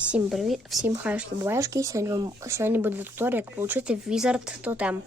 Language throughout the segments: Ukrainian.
Всім привіт, всім хаєшки буваєшки. Сьогодні, вам- сьогодні буде туторіал, як отримати Wizard Totem.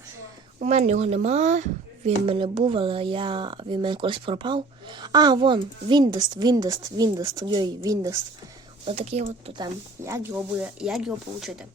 У мене його нема, він в мене був, але я, він мене колись пропав. А, вон, Віндест, Віндест, Віндест, йой, Віндест. Отакий от тотем. Як його буде, як його отримати?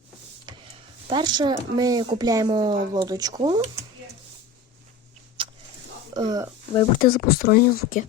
Перше, ми купляємо лодочку. Е, вибачте за посторонні звуки.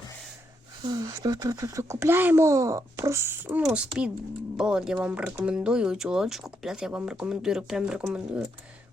Купляємо прос, ну, спідбот, я вам рекомендую цю лодочку купляти, я вам рекомендую, прям рекомендую.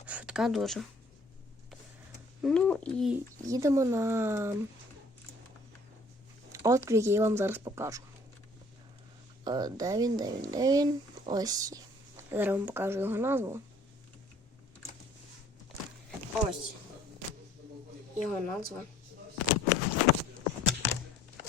Швидка дуже. Ну і їдемо на острів, який я вам зараз покажу. Де він, де він, де він? Ось. Зараз вам покажу його назву. Ось. Його назва.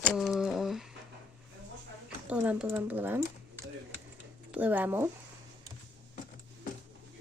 Е, Пливемо, пливемо, пливемо. Пливемо.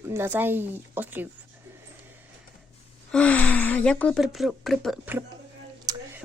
На цей острів. Я коли при, при, при, при,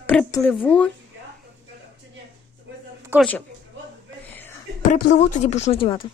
припливу. Коротше. Припливу, тоді почну знімати.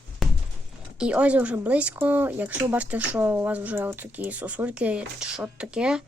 І ось вже близько. Якщо бачите, що у вас вже такі сосульки, що таке,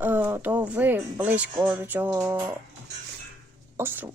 е, то ви близько до цього острову.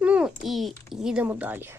Ну і їдемо далі.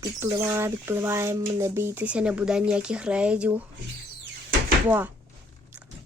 Підпливаємо, підпливаємо, не бійтеся, не буде ніяких рейдів. Во.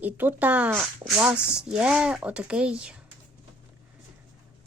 І тут а, у вас є отакий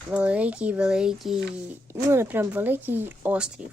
великий, великий, ну не прям великий острів.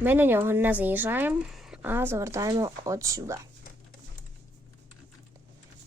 Ми на нього не заїжджаємо, а завертаємо от сюди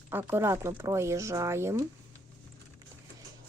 акуратно проїжджаємо.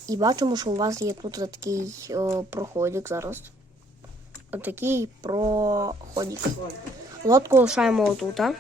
І бачимо, що у вас є тут такий о, проходик зараз. Отакий проходик. Лодку лишаємо отут. Е,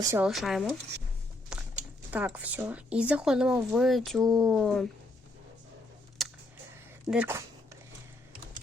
все лишаємо. Так, все. І заходимо в цю дирку.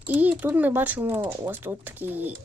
І тут ми бачимо ось тут такий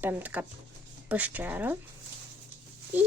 прям така пещера. І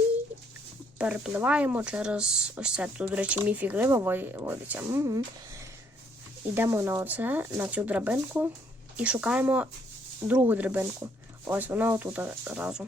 перепливаємо через ось це. Тут, до речі, води- водиться. Угу. Йдемо на оце, на цю драбинку і шукаємо другу драбинку. Ось вона отут разом.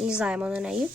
Лізаємо на неї.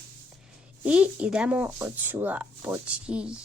І йдемо от сюди, по цій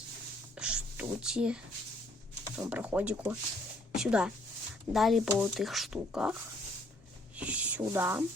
штуці, цьому проходіку. Сюди. Далі по тих штуках. Сюди.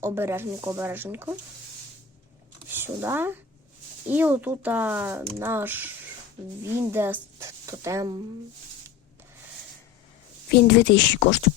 Обережненько, обережненько сюди. І отут а, наш Windows тотем. Він 2000 коштує.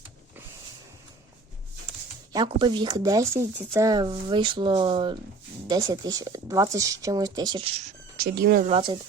Я купив їх 10 і це вийшло 10 тисяч, 20 з чимось тисяч, чи рівно 20,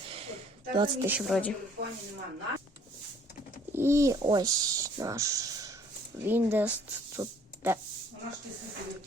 20 тисяч вроді. І ось наш Windows тут.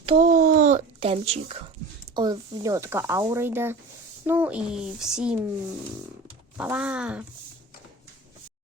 То темчик. О, в нього така аура йде. Ну і всім па-па!